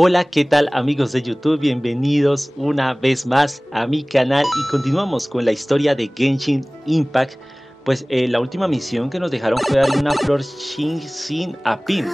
Hola, ¿qué tal amigos de YouTube? Bienvenidos una vez más a mi canal y continuamos con la historia de Genshin Impact. Pues eh, la última misión que nos dejaron fue darle una flor Shin a Pin.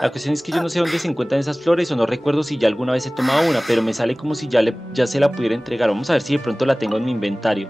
La cuestión es que yo no sé dónde se encuentran esas flores o no recuerdo si ya alguna vez he tomado una, pero me sale como si ya, le, ya se la pudiera entregar. Vamos a ver si de pronto la tengo en mi inventario.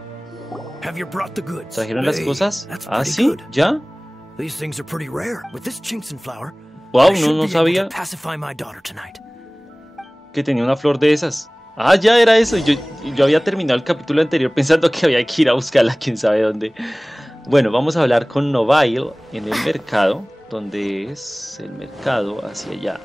¿Trajeron las cosas? Ah, sí, ¿ya? Wow, no, no sabía que tenía una flor de esas. Ah, ya era eso. Yo, yo había terminado el capítulo anterior pensando que había que ir a buscarla, quién sabe dónde. Bueno, vamos a hablar con Novile en el mercado. ¿Dónde es el mercado? Hacia allá.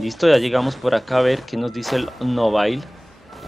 Listo, ya llegamos por acá a ver qué nos dice el Novile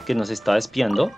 que nos está espiando.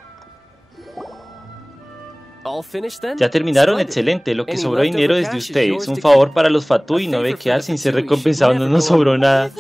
Ya terminaron, excelente. Lo que sobró dinero es de ustedes. Un favor para los Fatui no debe quedar sin ser recompensado. No nos sobró nada.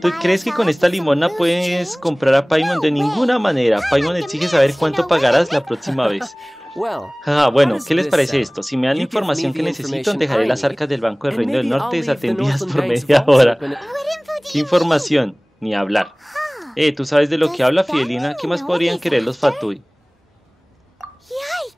¿Tú crees que con esta limona puedes comprar a Paimon? De ninguna manera. Paimon exige saber cuánto pagarás la próxima vez. Ah, bueno, ¿qué les parece esto? Si me dan la información que necesito, dejaré las arcas del Banco del Reino del Norte desatendidas por media hora. ¿Qué información? Ni hablar. Eh, ¿tú sabes de lo que habla Fidelina? ¿Qué más podrían querer los Fatui?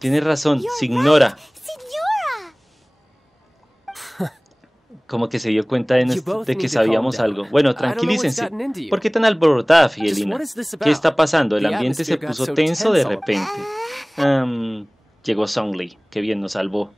Tienes razón, se ignora. Como que se dio cuenta de, que sabíamos algo. Bueno, tranquilícense. ¿Por qué tan alborotada, Fidelina? ¿Qué está pasando? El ambiente se puso tenso de repente. llegó Songli. Qué bien nos salvó.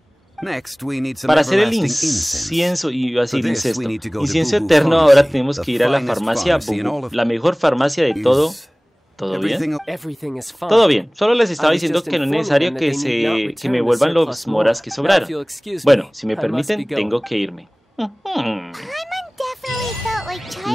Para hacer el incienso, y así incesto, incienso eterno, ahora tenemos que ir a la farmacia la mejor farmacia de todo ¿Todo bien? Todo bien. Solo les estaba diciendo que no es necesario que, se, que me vuelvan los moras que sobraron. Bueno, si me permiten, tengo que irme.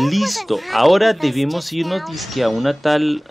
Listo. Ahora debemos irnos disque a una tal...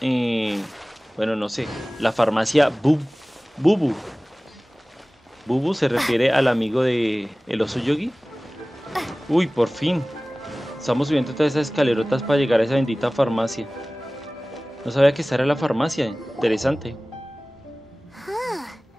Eh, bueno, no sé. La farmacia Bub, Bubu. Bubu se refiere al amigo de el oso yogi. Uy, por fin. Estamos subiendo todas esas escalerotas para llegar a esa bendita farmacia. No sabía que esta era la farmacia. Interesante.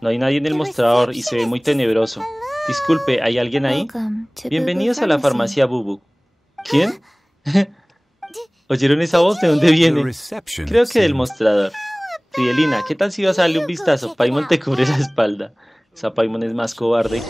No hay nadie en el mostrador y se ve muy tenebroso. Disculpe, ¿hay alguien ahí? Bienvenidos a la farmacia Bubu. ¿Quién? ¿Oyeron esa voz? ¿De dónde viene? Creo que del mostrador. Fidelina, ¿qué tal si vas a darle un vistazo? Paimon te cubre la espalda. Esa Paimon es más cobarde.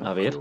A ver.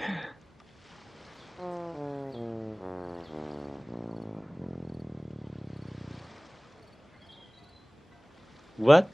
What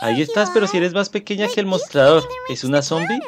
Ahí estás, pero si eres más pequeña que el mostrador. ¿Es una zombie?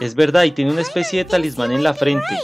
Es verdad, y tiene una especie de talismán en la frente.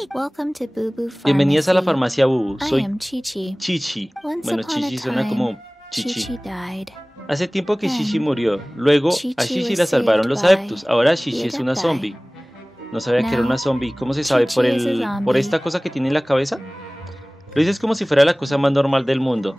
Bienvenidas a la farmacia Bubu. Soy Chichi. Bueno, Chichi suena como Chichi. Hace tiempo que Shishi murió. Luego a Shishi la salvaron los adeptos. Ahora Shishi es una zombie. No sabía que era una zombie. ¿Cómo se sabe? ¿Por, el, ¿Por esta cosa que tiene en la cabeza? Lo dices como si fuera la cosa más normal del mundo.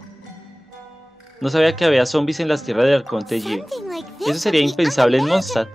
No sabía que había zombies en las tierras de Arconte Eso sería impensable en Mondstadt.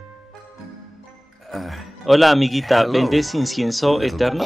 Uh, Hola amiguita, ¿vendes incienso eterno?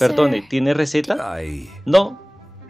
Perdone, ¿tiene receta? No,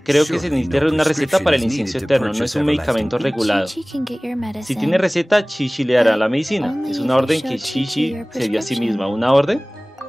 Creo que se necesita una receta para el incienso eterno, no es un medicamento regulado. Si tiene receta, Chichi le dará la medicina. Es una orden que Chichi se dio a sí misma. ¿Una orden?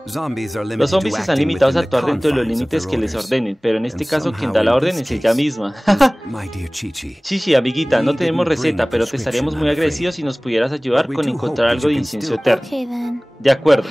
Los zombies están limitados a actuar dentro de los límites que les ordenen, pero en este caso quien da la orden es ella misma. Chichi, amiguita, no tenemos receta, pero te estaríamos muy agradecidos si nos pudieras ayudar con encontrar algo de incienso eterno. De acuerdo.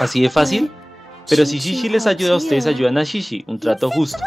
¿Así de fácil? Pero si Shishi les ayuda, ustedes ayudan a Shishi, un trato justo.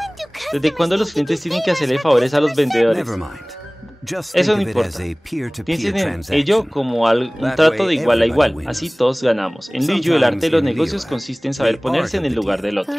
¿Desde cuándo los clientes tienen que hacerle favores a los vendedores? Eso no importa. Piensen en ello como un trato de igual a igual, así todos ganamos. En Liyu, el arte de los negocios consiste en saber ponerse en el lugar del otro.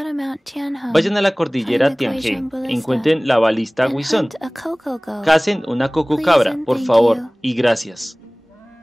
Vayan a la cordillera Tianhe, encuentren la balista Wison. Casen una coco cabra, por favor, y gracias.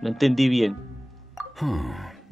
No entendí bien.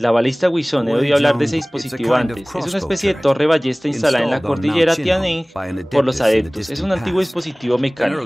La balista Wison, he oído hablar de ese dispositivo antes. Es una especie de torre ballesta instalada en la cordillera Tianeng por los adeptos. Es un antiguo dispositivo mecánico.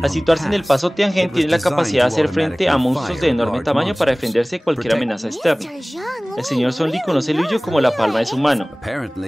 Al situarse en el paso Tiangen, tiene la capacidad de hacer frente a monstruos de enorme tamaño para defenderse de cualquier amenaza externa. El señor Sonli conoce el huyo como la palma de su mano.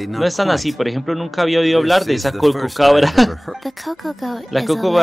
No es tan así, por ejemplo, nunca había oído hablar de esa coco cabra. La coco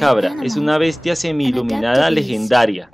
cabra es una bestia semi-iluminada legendaria.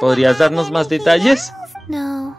¿Podrías darnos más detalles? No.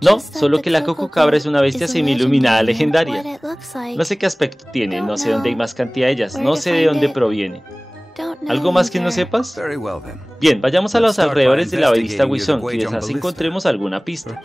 No, solo que la Coco Cabra es una bestia semi-iluminada legendaria. No sé qué aspecto tiene, no sé dónde hay más cantidad de ellas, no sé de dónde proviene. ¿Algo más que no sepas? Bien, vayamos a los alrededores de la balista Wison, quizás encontremos alguna pista.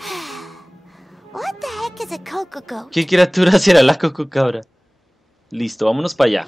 ¿Qué criatura será la Coco Cabra? Listo, vámonos para allá.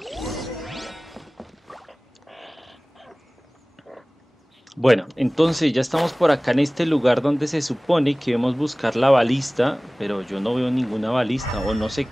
Bueno, entonces ya estamos por acá en este lugar donde se supone que debemos buscar la balista, pero yo no veo ninguna balista, o no sé.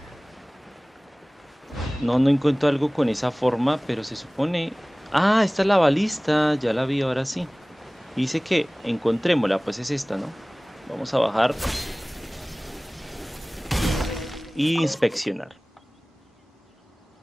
No, no encuentro algo con esa forma, pero se supone... Ah, esta es la balista, ya la vi ahora sí. Dice que encontrémosla, pues es esta, ¿no? Vamos a bajar. Y inspeccionar.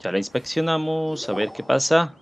Ya la inspeccionamos, a ver qué pasa.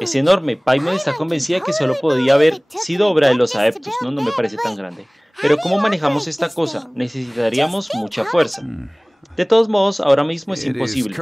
Es enorme. Paimon está convencida que solo podía haber sido obra de los adeptos. No, no me parece tan grande. Pero ¿cómo manejamos esta cosa? Necesitaríamos mucha fuerza. De todos modos, ahora mismo es imposible.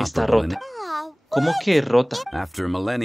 Está rota. ¿Cómo que rota?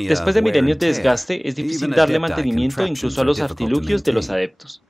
Después de milenios de desgaste, es difícil darle mantenimiento incluso a los artilugios de los adeptos.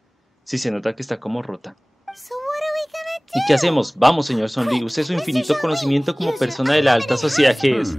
Si se nota que está como rota. ¿Y qué hacemos? Vamos, señor Sonli, use su infinito conocimiento como persona de la alta sociedad que es.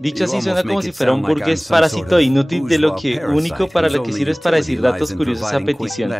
Dicho así suena como si fuera un burgués parásito inútil de lo que único para lo que sirve es para decir datos curiosos a petición.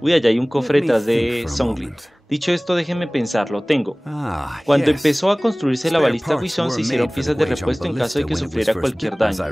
Uy, allá hay un cofre detrás de Songli. Dicho esto, déjenme pensar, lo tengo. Ah, Cuando empezó a construirse la balista Wison, se hicieron piezas de repuesto en caso de que sufriera cualquier daño.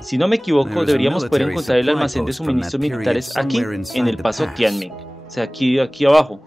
Si no me equivoco, deberíamos poder encontrar el almacén de suministros militares aquí, en el paso Tianmen. O sea, aquí, aquí abajo.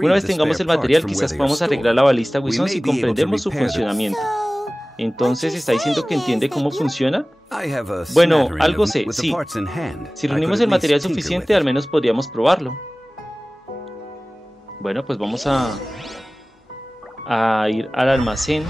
Una vez tengamos el material, quizás podamos arreglar la balista Wison si comprendemos su funcionamiento. Entonces, ¿está diciendo que entiende cómo funciona? Bueno, algo sé, sí. Si reunimos el material suficiente, al menos podríamos probarlo. Bueno, pues vamos a, a ir al almacén.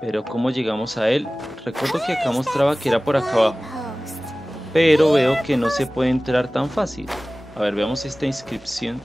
Pero ¿cómo llegamos a él? Recuerdo que acá mostraba que era por acá abajo. Pero veo que no se puede entrar tan fácil. A ver, veamos esta inscripción.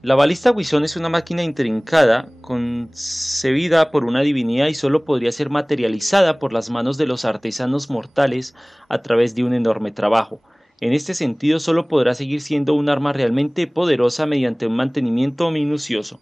La balista Wison es una máquina intrincada, concebida por una divinidad y solo podría ser materializada por las manos de los artesanos mortales a través de un enorme trabajo. En este sentido, solo podrá seguir siendo un arma realmente poderosa mediante un mantenimiento minucioso.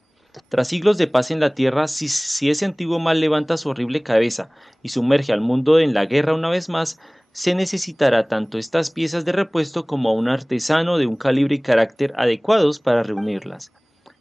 Tras siglos de paz en la Tierra, si, si ese antiguo mal levanta su horrible cabeza y sumerge al mundo en la guerra una vez más, se necesitará tanto estas piezas de repuesto como a un artesano de un calibre y carácter adecuados para reunirlas.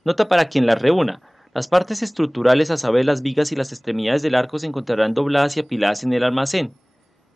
Nota para quien las reúna. Las partes estructurales, a saber las vigas y las extremidades del arco, se encontrarán dobladas y apiladas en el almacén.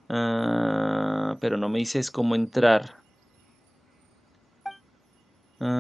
Ah, pero no me dices cómo entrar. Ah,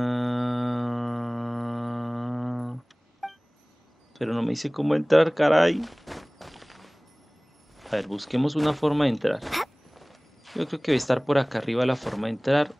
pero no me dice cómo entrar, caray. A ver, busquemos una forma de entrar. Yo creo que debe estar por acá arriba la forma de entrar.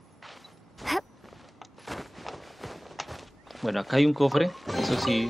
Bueno, acá hay un cofre. Eso sí,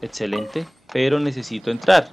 excelente. Pero necesito entrar.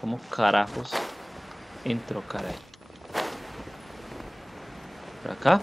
¿Cómo carajos entro, caray? ¿Por acá?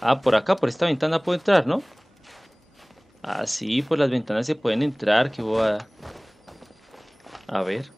Ah, por acá, por esta ventana puedo entrar, ¿no? Ah, sí, por las ventanas se pueden entrar. Qué bobada. A ver.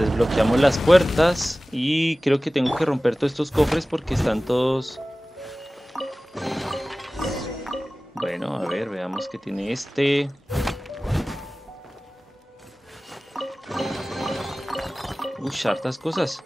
Desbloqueamos las puertas y creo que tengo que romper todos estos cofres porque están todos... Bueno, a ver, veamos que tiene este. Uy, hartas cosas.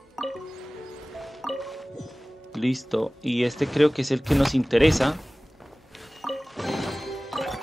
Listo. Y este creo que es el que nos interesa.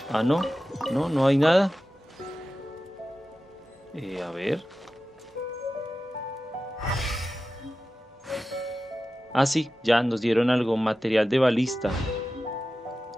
Ah, no. No, no hay nada. Eh, a ver. Ah, sí, ya nos dieron algo, material de balista.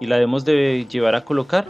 ¿Y la debemos de llevar a colocar?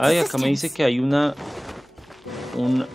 Ay, acá me dice que hay una... Un...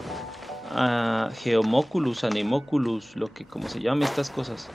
a Geomoculus, Anemoculus, lo que como se llame estas cosas.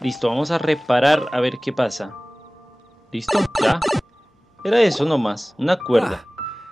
Listo, vamos a reparar a ver qué pasa. ¿Listo? ¿Ya? Era eso nomás, una cuerda.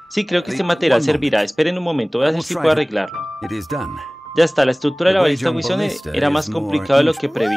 Sí, creo que este material servirá. Esperen un momento, voy a ver si puedo arreglarlo. Ya está, la estructura de la balista Wison era más complicado de lo que preví.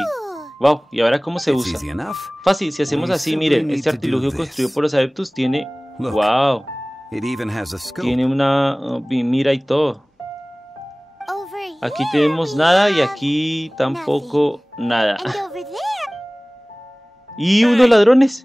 Wow, ¿y ahora cómo se usa? Fácil, si hacemos así, miren, este artilugio construido por los adeptos tiene... Wow. Tiene una mira y todo. Aquí tenemos nada y aquí tampoco nada. ¿Y unos ladrones?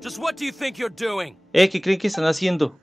Eh, ¿qué creen que están haciendo?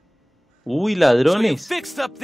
Uy, ladrones.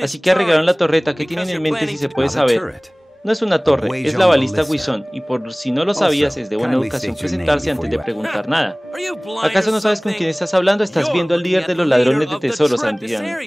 Así que arreglaron la torreta. ¿Qué tienen en mente si se puede saber? No es una torre, es la balista Wison, y por si no lo sabías, es de buena educación presentarse antes de preguntar nada. ¿Acaso no sabes con quién estás hablando? Estás viendo al líder de los ladrones de tesoros, Antiano.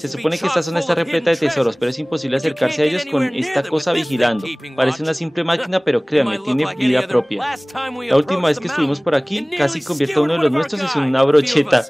Se supone que esta zona está repleta de tesoros, pero es imposible acercarse a ellos con esta cosa vigilando. Parece una simple máquina, pero créanme, tiene vida propia. La última vez que estuvimos por aquí, casi convierte a uno de los nuestros en una brocheta.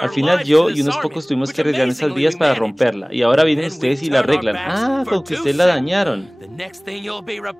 Al final yo y unos pocos tuvimos que arriesgar esas vías para romperla, y ahora vienen ustedes y la arreglan. Ah, con que ustedes la dañaron.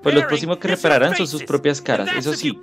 Pues los próximos que repararán son sus propias caras. Eso sí,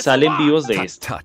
salen vivos de esto.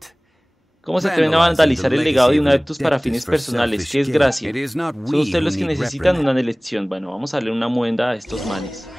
¿Cómo se atreven a vandalizar el legado de un adeptus para fines personales? ¿Qué es gracia? Son ustedes los que necesitan una elección. Bueno, vamos a darle una muenda a estos manes.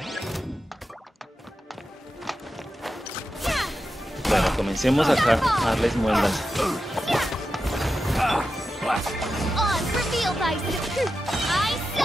Bueno, comencemos acá a darles muendas.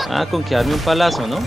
Ah, con que darme un palazo, ¿no?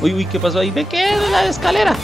Uy, uy, ¿qué pasó ahí? ¡Me quedé en la escalera!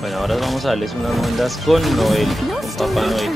Bueno, ahora vamos a darles unas muendas con Noel, con Papá Noel.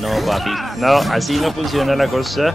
No, papi. No, así no funciona la cosa.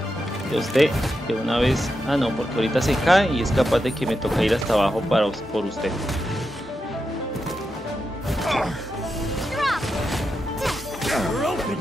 De usted, de una vez... Ah, no, porque ahorita se cae y es capaz de que me toca ir hasta abajo para, por usted.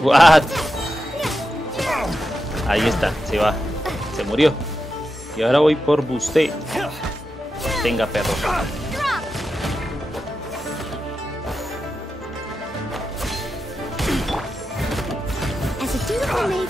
What? Ahí está, se va. Se murió. Y ahora voy por Busté. Tenga perro.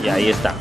Y ahí está.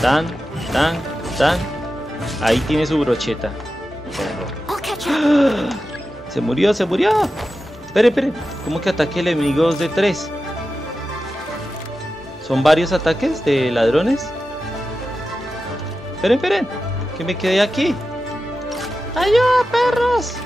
Tan, tan, tan. Ahí tiene su brocheta. Se murió, se murió. Espere, espere. ¿Cómo que ataque enemigos de tres? ¿Son varios ataques de ladrones? Esperen, esperen. Que me quedé aquí. ¡Ayuda, perros!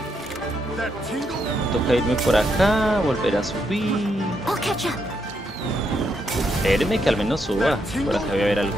Toca irme por acá, volver a subir. Espérenme que al menos suba. Por acá voy a ver algo.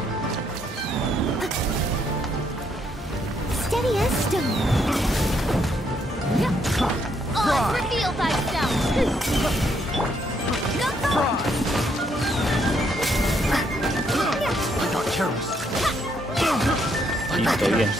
Listo, bien.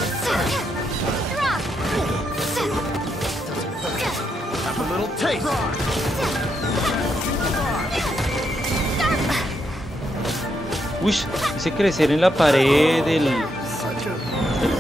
Uy, hice crecer en la pared del... ¿El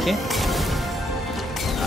qué?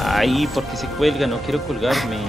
Ay, porque se cuelga, no quiero colgarme.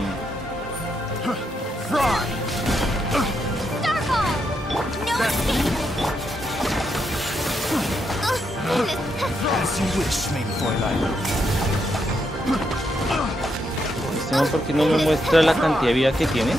¿Por qué no me muestra la cantidad de vida que tiene?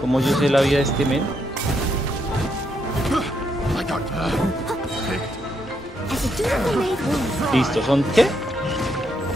¿Cómo yo sé la vida de este men? Listo, ¿son qué?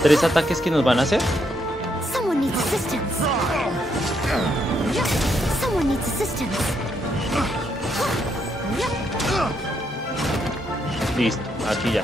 ¿Tres ataques que nos van a hacer? Listo, aquí ya.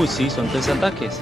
Uy, sí, son tres ataques.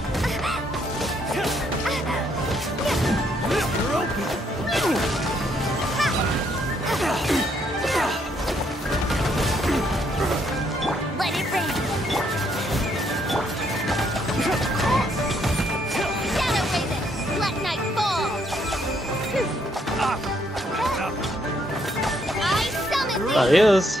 Adiós.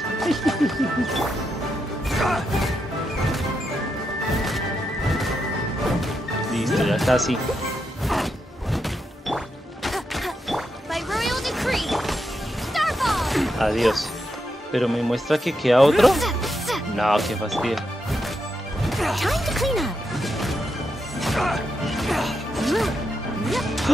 Listo, ya casi. Adiós. Pero me muestra que queda otro. No, qué fastidio.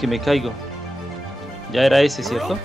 Que me caigo. Ya era ese, ¿cierto?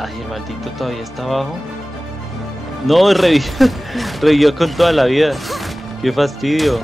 Ay, el maldito todavía está abajo. No, revivió, con toda la vida. Qué fastidio.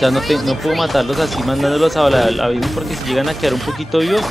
Ya no, no puedo matarlos así mandándolos a la, vida porque si llegan a quedar un poquito vivos,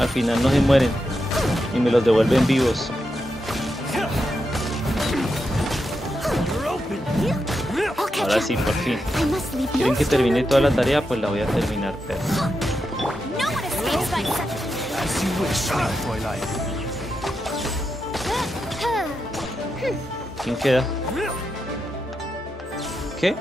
al final no se mueren y me los devuelven vivos. Ahora sí, por fin. ¿Quieren que termine toda la tarea? Pues la voy a terminar, pero... ¿Quién queda? ¿Qué?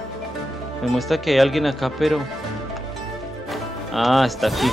Me muestra que hay alguien acá, pero... Ah, está aquí.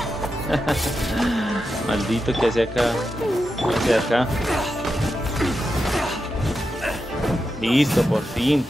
Maldito que hace acá. ¿Qué hace acá? Listo, por fin.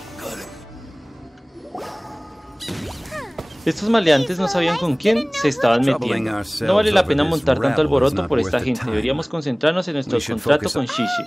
Estos maleantes no sabían con quién se estaban metiendo. No vale la pena montar tanto alboroto por esta gente. Deberíamos concentrarnos en nuestro contrato con Shishi.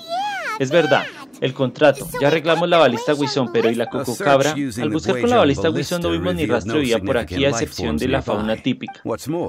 Es verdad, el contrato. Ya arreglamos la balista Wison, pero ¿y la Cabra? Al buscar con la balista Wison no vimos ni rastro de vida por aquí, a excepción de la fauna típica.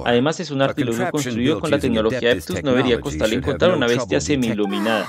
Además, es un artilugio construido con la tecnología Eptus. No debería costarle encontrar una bestia semi-iluminada.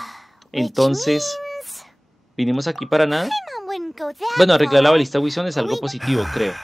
Entonces, ¿vinimos aquí para nada? Bueno, arreglar la balista Wison es algo positivo, creo.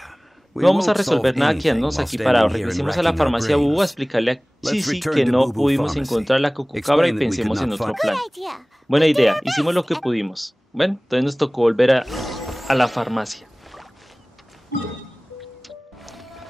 No vamos a resolver nada quedándonos aquí parados. Regresemos a la farmacia Bubu a explicarle a Chichi que no pudimos encontrar la Cabra y pensemos en otro plan. Buena idea, hicimos lo que pudimos. Bueno, entonces nos tocó volver a, a la farmacia.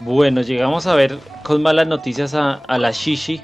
Bueno, llegamos a ver con malas noticias a, a la Shishi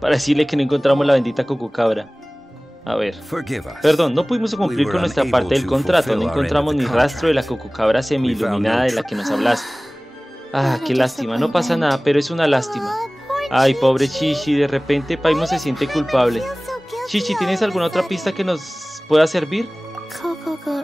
para decirle que no encontramos la bendita Cabra. A ver. Perdón, no pudimos cumplir con nuestra parte del contrato. No encontramos ni rastro de la cococabra semi-iluminada de la que nos hablaste. Ah, qué lástima. No pasa nada, pero es una lástima. Ay, pobre Chichi. De repente Paimo se siente culpable. Chichi, ¿tienes alguna otra pista que nos pueda servir?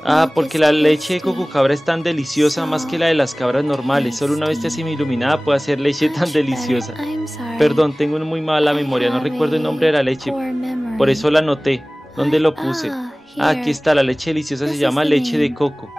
Ah, porque la leche de cococabra es tan deliciosa más que la de las cabras normales. Solo una bestia semi-iluminada puede hacer leche tan deliciosa. Perdón, tengo una muy mala memoria. No recuerdo el nombre de la leche. Por eso la anoté. ¿Dónde lo puse? Ah, aquí está, la leche deliciosa se llama leche de coco.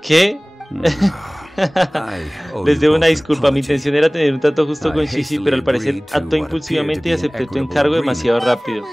¿Qué? Mm. Les debo una disculpa, mi intención era tener un trato justo con Shishi, pero al parecer actuó impulsivamente y acepté tu encargo demasiado rápido.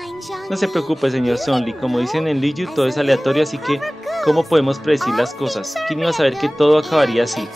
No se preocupe, señor Sonly, como dicen en Liu, todo es aleatorio, así que ¿cómo podemos predecir las cosas? ¿Quién iba a saber que todo acabaría así?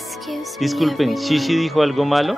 Disculpen, ¿Shishi dijo algo malo?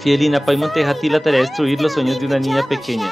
Fidelina, Paimon te deja a ti la tarea de destruir los sueños de una niña pequeña.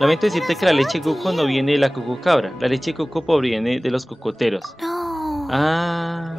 Lamento decirte que la leche de coco no viene de la coco cabra. La leche de coco proviene de los cocoteros. Ah.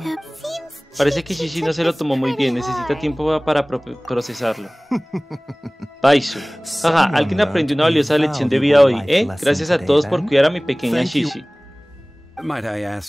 Parece que Shishi no se lo tomó muy bien. Necesita tiempo para procesarlo. Baisu. Jaja, alguien aprendió una valiosa lección de vida hoy, ¿eh? Gracias a todos por cuidar a mi pequeña Shishi.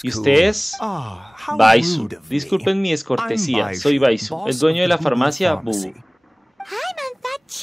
¿Y ustedes? Baisu. Disculpen mi descortesía. Soy Baisu, el dueño de la farmacia Bubu.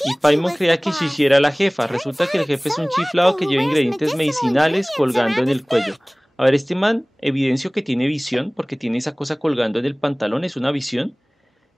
Y Paimon creía que Shishi era la jefa. Resulta que el jefe es un chiflado que lleva ingredientes medicinales colgando en el cuello. A ver, este man evidencio que tiene visión, porque tiene esa cosa colgando en el pantalón, es una visión.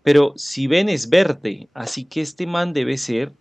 Pero si ven es verde, así que este man debe ser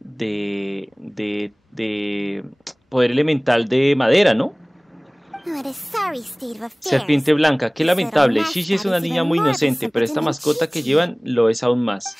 de, de, de poder elemental de madera, ¿no? Serpiente blanca, qué lamentable. Shishi es una niña muy inocente, pero esta mascota que llevan lo es aún más.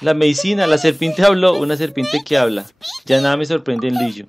La medicina, la serpiente habló, una serpiente que habla. Ya nada me sorprende en Lillo.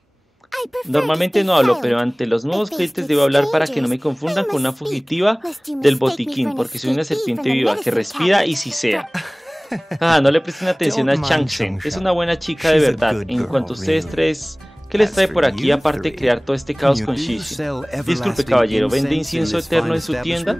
Normalmente no hablo, pero ante los nuevos clientes debo hablar para que no me confundan con una fugitiva del botiquín, porque soy una serpiente viva que respira y sisea. Ah, no le presten atención a Changsen, es una buena chica de verdad. En cuanto a ustedes tres, ¿qué les trae por aquí aparte de crear todo este caos con Shishi? Disculpe caballero, ¿vende incienso eterno en su tienda?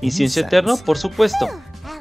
¿Incienso eterno? Por supuesto.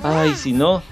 Ay, si no,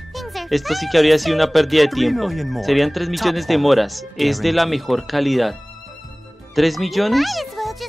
esto sí que habría sido una pérdida de tiempo. Serían 3 millones de moras. Es de la mejor calidad. ¿3 millones?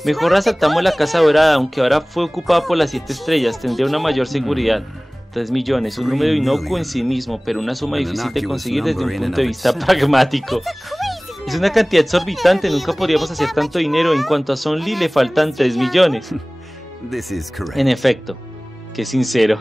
Mejor asaltamos la Casa Dorada, aunque ahora fue ocupada por las 7 estrellas. Tendría una mayor seguridad. 3 millones, un número inocuo en sí mismo, pero una suma difícil de conseguir desde un punto de vista pragmático. Es una cantidad exorbitante, nunca podríamos hacer tanto dinero. En cuanto a Son Lee, le faltan 3 millones. En efecto, qué sincero.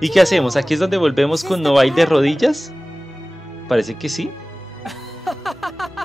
¿Y qué hacemos? ¿Aquí es donde volvemos con Novai de rodillas? Parece que sí.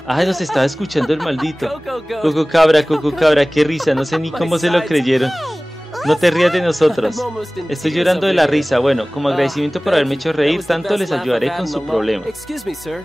Ah, nos estaba escuchando el maldito. Coco Cabra, Coco Cabra, qué risa, no sé ni cómo se lo creyeron. No te rías de nosotros. Estoy llorando de la risa. Bueno, como agradecimiento por haberme hecho reír tanto, les ayudaré con su problema.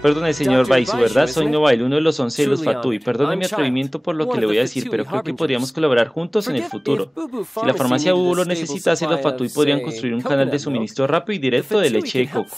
Perdone, señor Baisu, ¿verdad? Soy Novail, uno de los once de los Fatui. Perdone mi atrevimiento por lo que le voy a decir, pero creo que podríamos colaborar juntos en el futuro. Si la farmacia Bubu lo necesitase, los Fatui podrían construir un canal de suministro rápido y directo de leche de coco.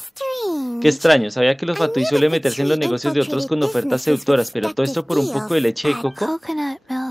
Qué extraño, sabía que los Fatui suelen meterse en los negocios de otros con ofertas seductoras, pero todo esto por un poco de leche de coco.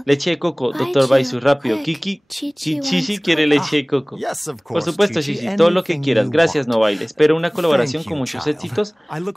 Leche de coco, doctor Baisu, rápido. Kiki, Chichi quiere leche de coco. Por supuesto, Chichi, todo lo que quieras. Gracias, Novail. Espero una colaboración con muchos éxitos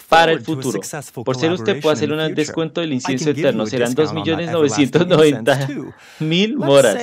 para el futuro. Por ser usted, puede hacer un descuento del incienso eterno. Serán 2.990.000 moras.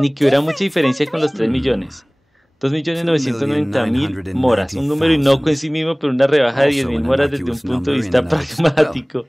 Ni que hubiera mucha diferencia con los 3 millones. 2.990.000 moras, un número inocuo en sí mismo, pero una rebaja de 10.000 moras desde un punto de vista pragmático.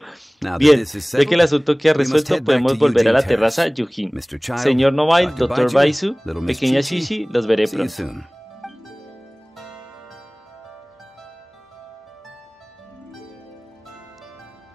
Bien, de que el asunto queda resuelto, podemos volver a la terraza Yujin. Señor Novail, Dr. Baisu, pequeña Shishi, los veré pronto.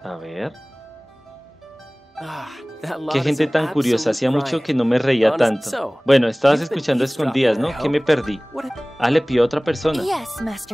A ver. Ah, Qué gente tan curiosa, hacía mucho que no me reía tanto. Bueno, estabas escuchando escondidas, ¿no? ¿Qué me perdí? Ah, le pidió a otra persona.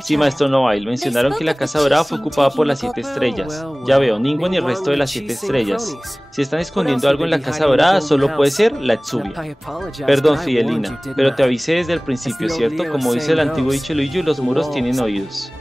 Sí, maestro Novail, mencionaron que la Casa Dorada fue ocupada por las siete estrellas. Ya veo, ninguno ni el resto de las siete estrellas. Si están escondiendo algo en la Casa Dorada, solo puede ser la Etsubia. Perdón, Fidelina, pero te avisé desde el principio, ¿cierto? Como dice el antiguo dicho Luigi, los muros tienen oídos.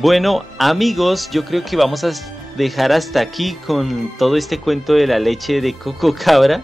Bueno, amigos, yo creo que vamos a dejar hasta aquí con todo este cuento de la leche de coco cabra.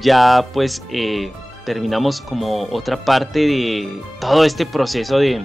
Ya pues eh, terminamos como otra parte de todo este proceso de,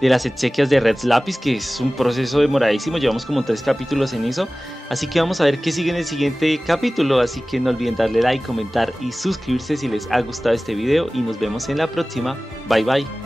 de las exequias de Red Lapis, que es un proceso demoradísimo, llevamos como tres capítulos en eso, así que vamos a ver qué sigue en el siguiente capítulo, así que no olviden darle like, comentar y suscribirse si les ha gustado este video. Y nos vemos en la próxima, bye bye.